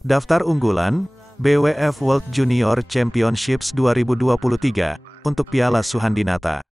Daftar unggulan, BWF World Junior Championships 2023, untuk Piala Suhandinata.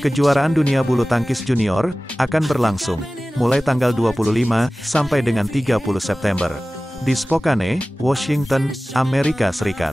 Kejuaraan dunia bulu tangkis junior, akan berlangsung, mulai tanggal 25, sampai dengan 30 September. Di Spokane, Washington, Amerika Serikat.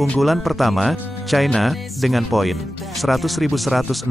Unggulan pertama, China, dengan poin 100.160.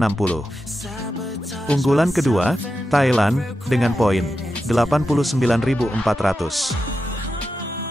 Unggulan kedua, Thailand, dengan poin 89.400.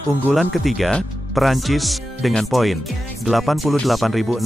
Unggulan ketiga, Perancis, dengan poin 88.655.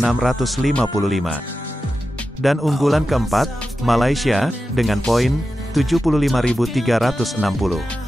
Dan unggulan keempat, Malaysia, dengan poin 75.360.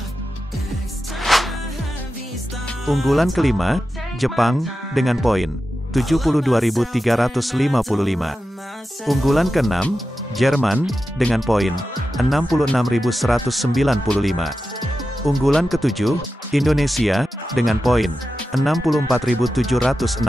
Unggulan kelima, Jepang, dengan poin 72.355. Unggulan keenam, Jerman, dengan poin 66.195. Unggulan ketujuh, Indonesia, dengan poin 64.760.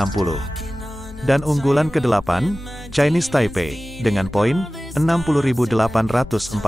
Dan unggulan kedelapan, Chinese Taipei, dengan poin 60.840.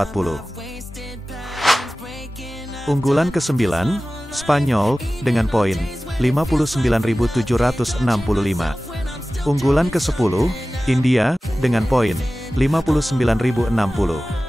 Unggulan kesembilan, Spanyol, dengan poin 59.765. Unggulan ke-10, India, dengan poin 59.060.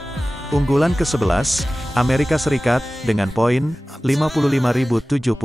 Unggulan ke-11, Amerika Serikat, dengan poin 55.075.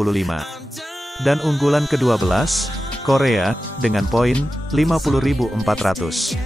Dan unggulan ke-12, Korea, dengan poin 50.400.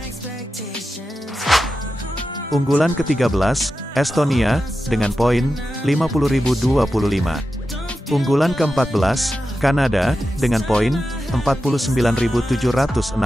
Unggulan ke-13, Estonia, dengan poin 50.025. Unggulan ke-14, Kanada, dengan poin 49.760.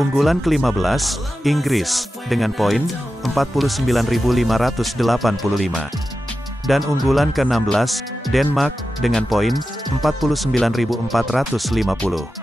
Unggulan ke-15, Inggris, dengan poin 49.585. Dan unggulan ke-16, Denmark, dengan poin 49.450.